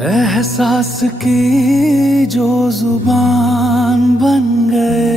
एहसास की जो ज़ुबान बन गए।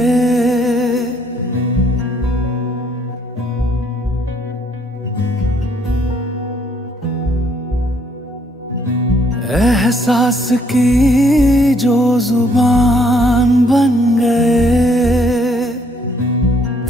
एहसास की जो ज़ुबान बन गए।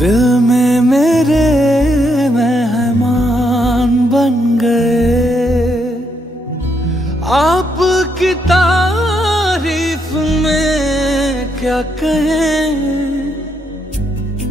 दिल में मेरे मेहमान बन गए। क्या कहें?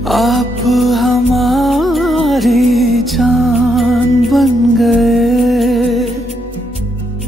आप हमारी जान बन गए।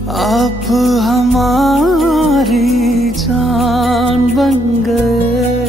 आप हमारी जान बन गए।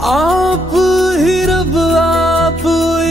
आप ही रब, आप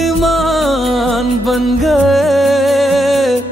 ईमान बन गए।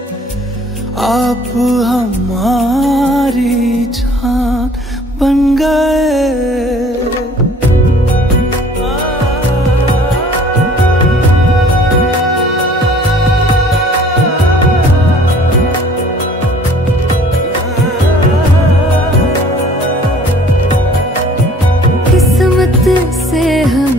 आप हमारी गए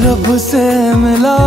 रब से मिला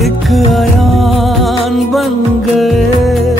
एक आयान बन गए।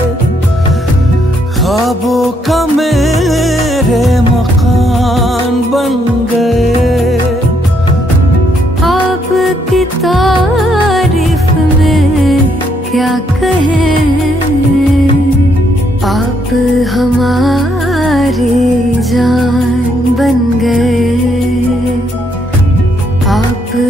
ख्वाबों का मेरे मकान बन गए। आपकी तारीफ़ में क्या कहें?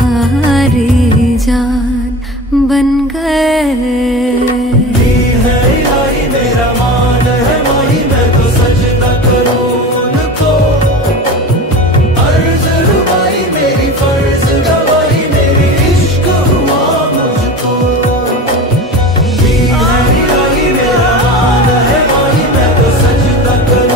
हमारी जान बन गए।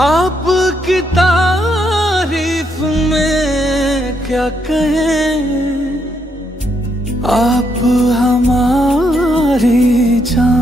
आप की तारीफ़ में क्या कहें? आप हमारी जान